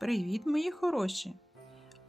Привіт, мої хороші!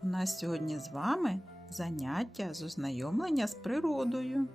У нас сьогодні з вами заняття з ознайомлення з природою.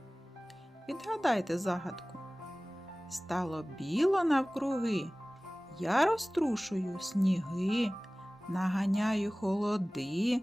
Відгадайте загадку. Стало біло навкруги, я розтрушую сніги, наганяю холоди,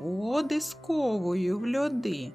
води сковую в льоди.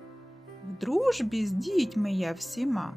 В дружбі з дітьми я всіма.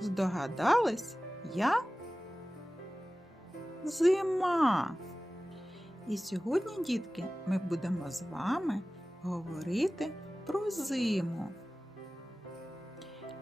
Здогадались я? Зима. І сьогодні, дітки, ми будемо з вами говорити про зиму.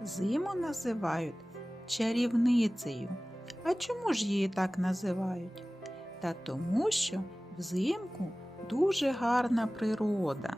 Зиму називають чарівницею. А чому ж її так називають? Та тому, що взимку дуже гарна природа.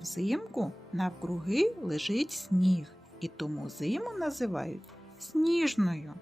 Взимку навкруги лежить сніг, і тому зиму називають сніжною.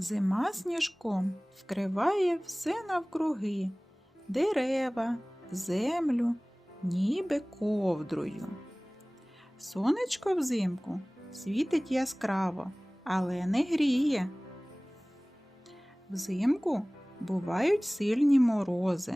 Зима сніжком вкриває все навкруги, дерева, землю, ніби ковдрою. Сонечко взимку світить яскраво, але не гріє. Взимку бувають сильні морози.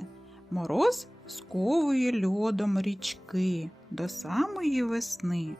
Мороз сковує льодом річки до самої весни.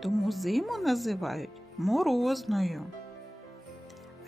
Тому зиму називають морозною.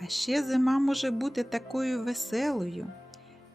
А ще зима може бути такою веселою,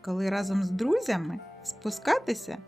коли разом з друзями спускатися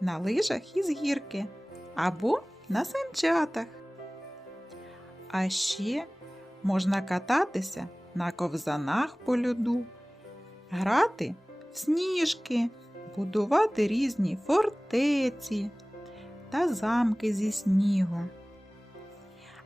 на лижах із гірки або на санчатах. А ще можна кататися на ковзанах по льоду, грати в сніжки, будувати різні фортеці та замки зі снігу.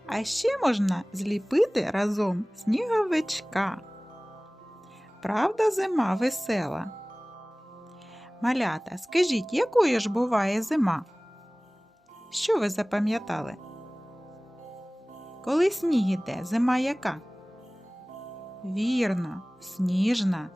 А ще можна зліпити разом сніговичка. Правда, зима весела? Малята, скажіть, якою ж буває зима? Що ви запам'ятали? Коли сніг іде, зима яка? Вірно, сніжна.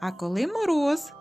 А коли мороз?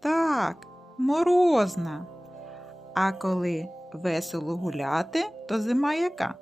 Так, морозна. А коли весело гуляти, то зима яка?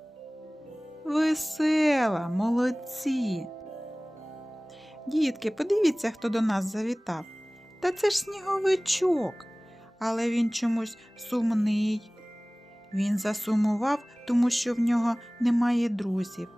Весела, молодці. Дітки, подивіться, хто до нас завітав. Та це ж сніговичок, але він чомусь сумний. Він засумував, тому що в нього немає друзів.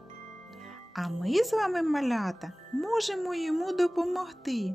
А ми з вами, малята, можемо йому допомогти.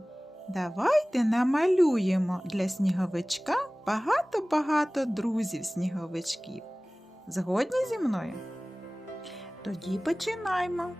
Давайте намалюємо для сніговичка багато-багато друзів сніговичків. Згодні зі мною? Тоді починаймо.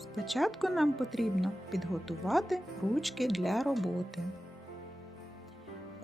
Спочатку нам потрібно підготувати ручки для роботи.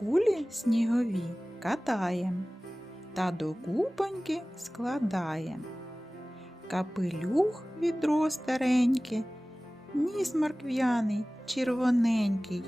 Кулі снігові катаємо та до купоньки складаємо. Капелюх відро стареньке, ніс морквяний, червоненький.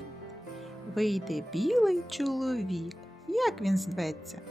Вийде білий чоловік. Як він зветься?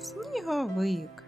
Сніговик.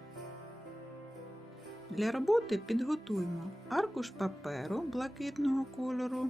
Для роботи підготуємо аркуш паперу блакитного кольору,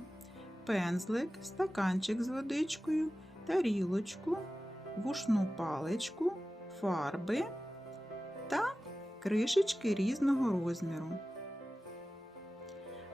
пензлик, стаканчик з водичкою, тарілочку, вушну паличку, фарби та кришечки різного розміру.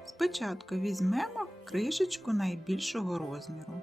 Спочатку візьмемо кришечку найбільшого розміру,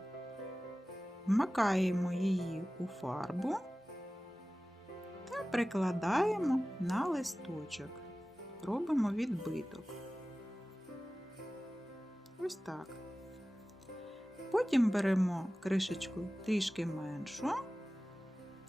вмикаємо її у фарбу та прикладаємо на листочок. Робимо відбиток. Ось так. Потім беремо кришечку трішки меншу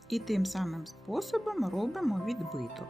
і тим самим способом робимо відбиток.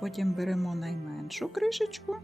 Потім беремо найменшу кришечку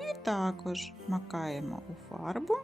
і також макаємо у фарбу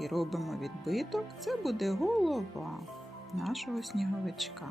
і робимо відбиток. Це буде голова нашого сніговичка.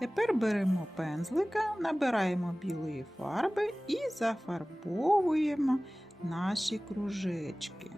Тепер беремо пензлика, набираємо білої фарби і зафарбовуємо наші кружечки.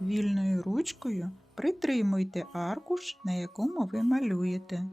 Вільною ручкою притримуйте аркуш, на якому ви малюєте.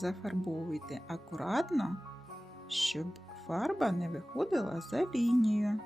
зафарбовуйте акуратно, щоб фарба не виходила за лінію.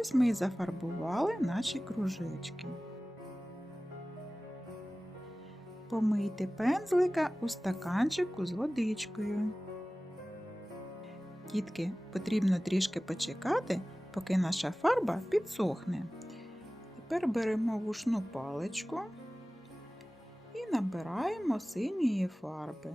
Ось ми і зафарбували наші кружечки. Помийте пензлика у стаканчику з водичкою. Дітки, потрібно трішки почекати, поки наша фарба підсохне. Тепер беремо вушну паличку і набираємо синьої фарби.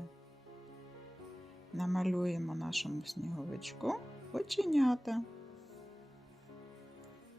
Намалюємо нашому сніговичку оченята.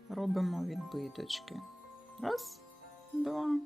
Робимо відбиточки. Раз, два.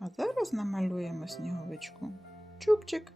А зараз намалюємо сніговичку. Чубчик.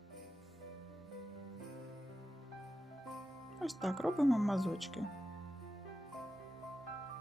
Ось так робимо мазочки.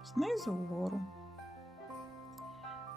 Знизу вгору.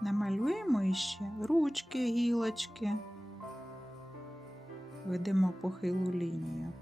Намалюємо іще ручки, гілочки. Ведемо похилу лінію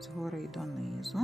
згори донизу.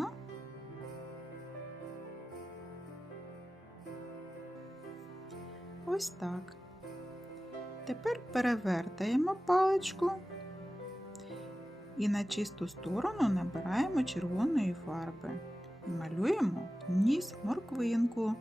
Ось так. Тепер перевертаємо паличку і на чисту сторону набираємо червоної фарби і малюємо ніс морквинку.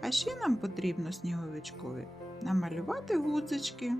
А ще нам потрібно сніговичкові намалювати гудзички,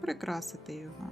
прикрасити його.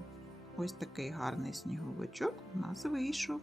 Ось такий гарний сніговичок у нас вийшов.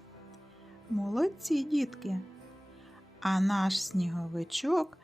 Молодці дітки! А наш сніговичок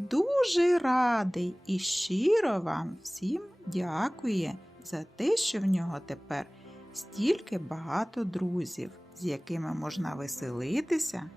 дуже радий і щиро вам всім дякує за те, що в нього тепер стільки багато друзів, з якими можна веселитися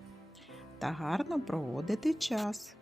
та гарно проводити час.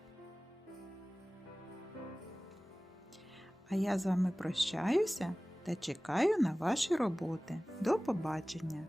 А я з вами прощаюся та чекаю на ваші роботи. До побачення!